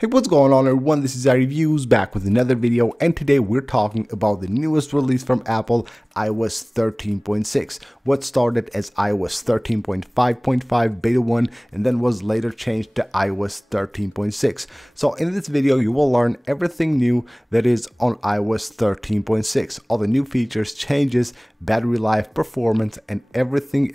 Hey what's going on everyone? This is iReviews back with another video and today we're talking about the newest release from Apple iOS 13.6 what started as iOS 13.5.5 beta 1 and then was later changed to iOS 13.6 so in this video you will learn everything new that is on iOS 13.6 all the new features changes battery life performance and everything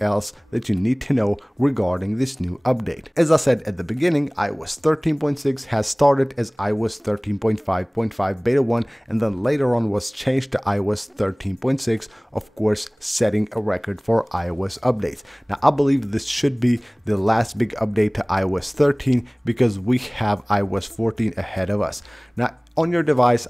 else that you need to know regarding this new update. As I said at the beginning iOS 13.6 has started as iOS 13.5.5 beta 1 and then later on was changed to iOS 13.6, of course setting a record for iOS updates. Now I believe this should be the last big update to iOS 13 because we have iOS 14 ahead of us. Now on your device,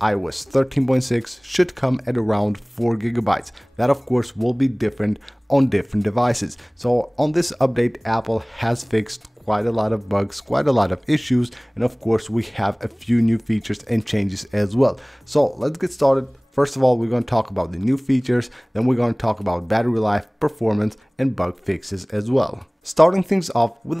iOS 13.6 should come at around 4 gigabytes. That of course will be different on different devices. So on this update, Apple has fixed quite a lot of bugs, quite a lot of issues, and of course we have a few new features and changes as well. So let's get started. First of all, we're going to talk about the new features, then we're going to talk about battery life, performance, and bug fixes as well. Starting things off with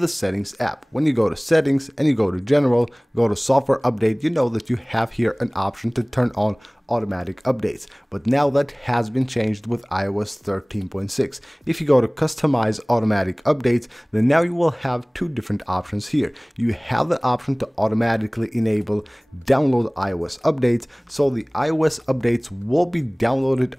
the settings app. When you go to settings and you go to general, go to software update, you know that you have here an option to turn on automatic updates. But now that has been changed with iOS 13.6. If you go to customize automatic updates, then now you will have two different options here. You have the option to automatically enable download iOS updates. So the iOS updates will be downloaded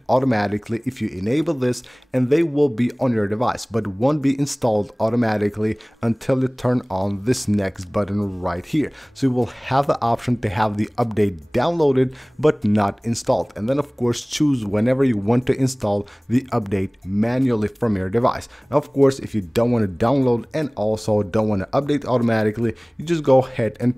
automatically if you enable this and they will be on your device, but won't be installed automatically until you turn on this next button right here. So you will have the option to have the update downloaded, but not installed and then of course choose whenever you want to install the update manually from your device. Now, of course if you don't want to download and also don't want to update automatically you just go ahead and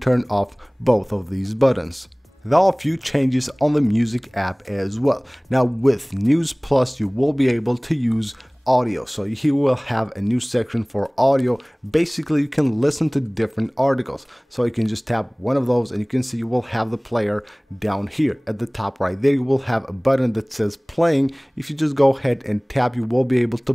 turn off both of these buttons. There are a few changes on the music app as well. Now with News Plus you will be able to use audio. So here will have a new section for audio. Basically, you can listen to different articles. So you can just tap one of those and you can see you will have the player down here at the top right there. You will have a button that says playing. If you just go ahead and tap, you will be able to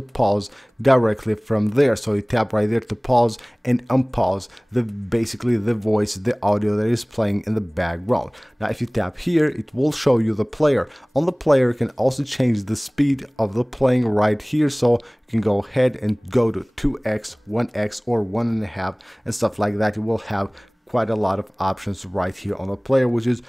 pause directly from there. So you tap right there to pause and unpause the basically the voice, the audio that is playing in the background. Now, if you tap here, it will show you the player. On the player, you can also change the speed of the playing right here so you can go ahead and go to 2x 1x or 1.5 and stuff like that you will have quite a lot of options right here on the player which is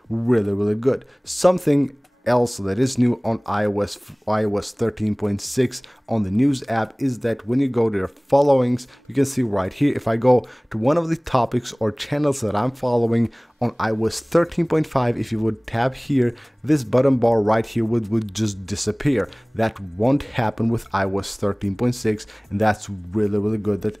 really really good something else that is new on iOS iOS 13.6 on the news app is that when you go to your followings you can see right here if I go to one of the topics or channels that I'm following on iOS 13.5 if you would tap here this button bar right here would, would just disappear. That won't happen with iOS 13.6 and that's really really good that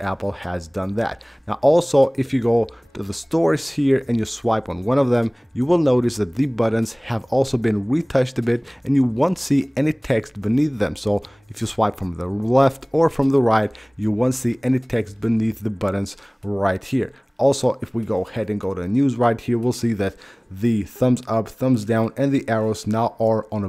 Apple has done that. Now also if you go to the stores here and you swipe on one of them you will notice that the buttons have also been retouched a bit and you won't see any text beneath them. So if you swipe from the left or from the right you won't see any text beneath the buttons right here also, if we go ahead and go to news right here, we'll see that the thumbs up, thumbs down, and the arrows now are on a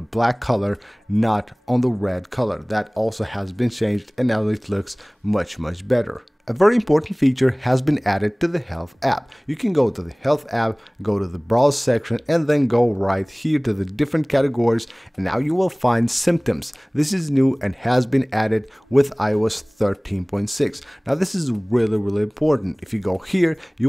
black color, not on the red color. That also has been changed and now it looks much, much better. A very important feature has been added to the Health app. You can go to the Health app, go to the Browse section, and then go right here to the different categories, and now you will find symptoms. This is new and has been added with iOS 13.6. Now this is really, really important. If you go here, you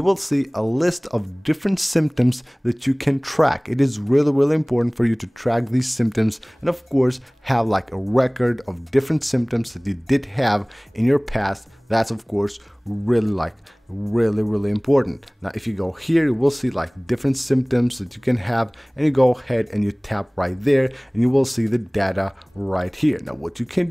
will see a list of different symptoms that you can track. It is really, really important for you to track these symptoms and of course have like a record of different symptoms that you did have in your past that's of course really like really really important. Now if you go here you will see like different symptoms that you can have and you go ahead and you tap right there and you will see the data right here. Now what you can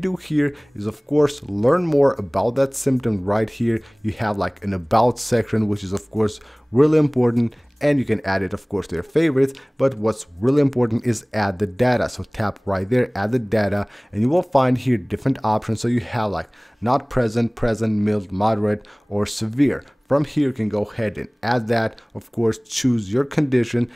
do here is of course learn more about that symptom right here. You have like an about section which is of course really important and you can add it of course to your favorites but what's really important is add the data. So tap right there add the data and you will find here different options. So you have like not present present mild moderate or severe. From here you can go ahead and add that. Of course choose your condition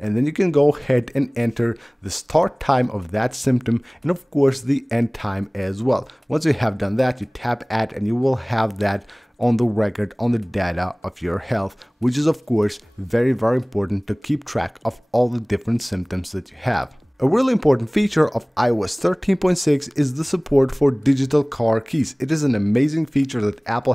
and then you can go ahead and enter the start time of that symptom and of course the end time as well. Once you have done that you tap add and you will have that on the record on the data of your health, which is of course very very important to keep track of all the different symptoms that you have. A really important feature of iOS 13.6 is the support for digital car keys. It is an amazing feature that Apple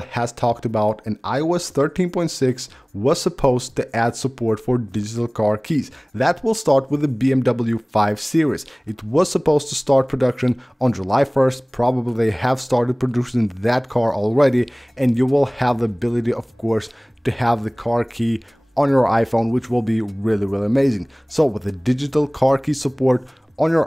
has talked about and iOS 13.6 was supposed to add support for digital car keys. That will start with the BMW 5 Series. It was supposed to start production on July 1st, probably they have started producing that car already and you will have the ability of course to have the car key on your iPhone, which will be really, really amazing. So with the digital car key support on your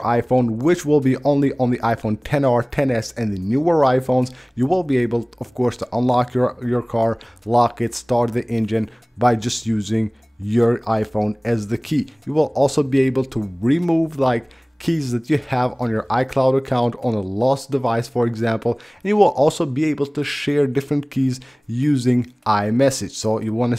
iPhone, which will be only on the iPhone XR, XS, and the newer iPhones, you will be able, of course, to unlock your, your car, lock it, start the engine by just using your iPhone as the key. You will also be able to remove like keys that you have on your iCloud account on a lost device, for example. And you will also be able to share different keys using iMessage. So you want to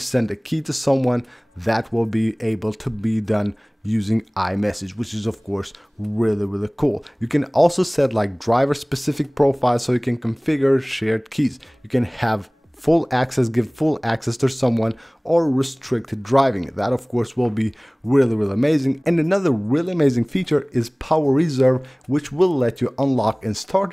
send a key to someone that will be able to be done using iMessage, which is of course really, really cool. You can also set like driver specific profiles so you can configure shared keys. You can have full access, give full access to someone or restrict driving. That of course will be really, really amazing. And another really amazing feature is Power Reserve, which will let you unlock and start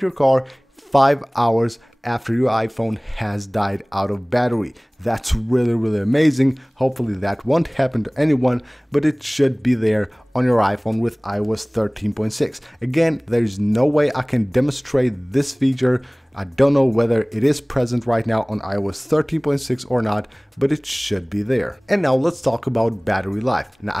your car five hours after your iPhone has died out of battery. That's really, really amazing. Hopefully that won't happen to anyone, but it should be there on your iPhone with iOS 13.6. Again, there's no way I can demonstrate this feature I don't know whether it is present right now on iOS 13.6 or not, but it should be there. And now let's talk about battery life. Now I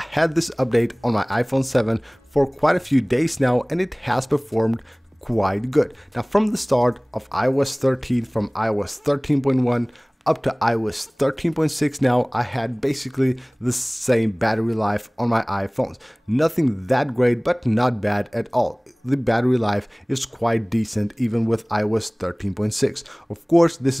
had this update on my iPhone 7 for quite a few days now and it has performed quite good. Now from the start of iOS 13, from iOS 13.1 up to iOS 13.6 now, I had basically the same battery life on my iPhones. Nothing that great, but not bad at all. The battery life is quite decent even with iOS 13.6. Of course, this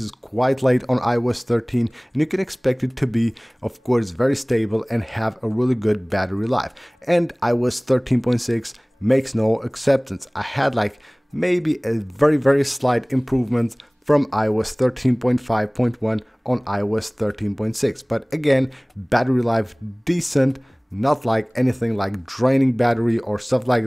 is quite late on iOS 13 and you can expect it to be, of course, very stable and have a really good battery life. And iOS 13.6 makes no acceptance. I had like maybe a very, very slight improvement from iOS 13.5.1 on iOS 13.6. But again, battery life decent, not like anything like draining battery or stuff like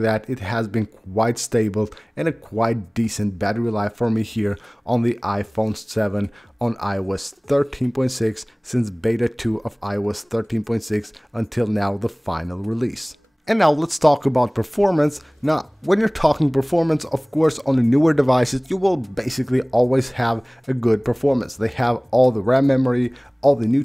that. It has been quite stable and a quite decent battery life for me here on the iPhone 7 on iOS 13.6 since beta 2 of iOS 13.6 until now the final release. And now let's talk about performance. Now, when you're talking performance, of course, on the newer devices, you will basically always have a good performance. They have all the RAM memory, all the new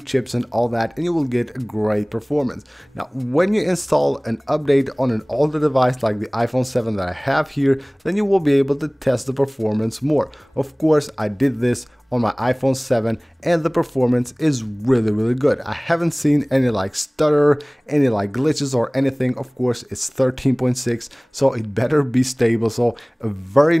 chips and all that, and you will get a great performance. Now, when you install an update on an older device like the iPhone 7 that I have here, then you will be able to test the performance more. Of course, I did this on my iPhone 7 and the performance is really really good. I haven't seen any like stutter, any like glitches or anything. Of course it's 13.6 so it better be stable. So a very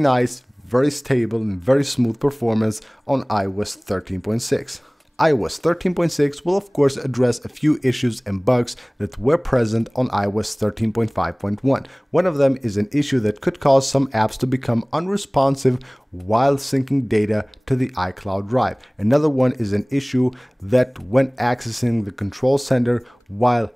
nice, very stable and very smooth performance on iOS 13.6 iOS 13.6 will of course address a few issues and bugs that were present on iOS 13.5.1. One of them is an issue that could cause some apps to become unresponsive while syncing data to the iCloud Drive. Another one is an issue that when accessing the control center while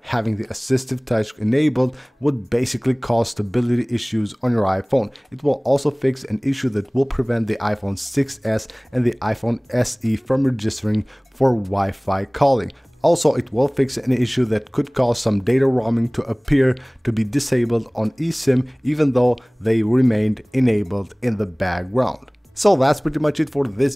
having the assistive touch enabled would basically cause stability issues on your iPhone. It will also fix an issue that will prevent the iPhone 6s and the iPhone SE from registering for Wi-Fi calling. Also, it will fix an issue that could cause some data roaming to appear to be disabled on eSIM even though they remained enabled in the background. So that's pretty much it for this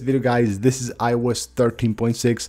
video guys. This is iOS 13.6,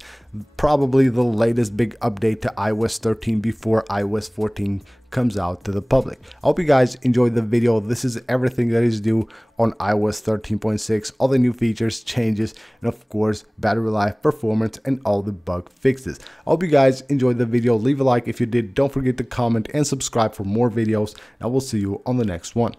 probably the latest big update to iOS 13 before iOS 14 comes out to the public. I hope you guys enjoyed the video. This is everything that is new on iOS 13.6, all the new features, changes, and of course, battery life, performance, and all the bug fixes. I hope you guys enjoyed the video. Leave a like if you did. Don't forget to comment and subscribe for more videos. I will see you on the next one.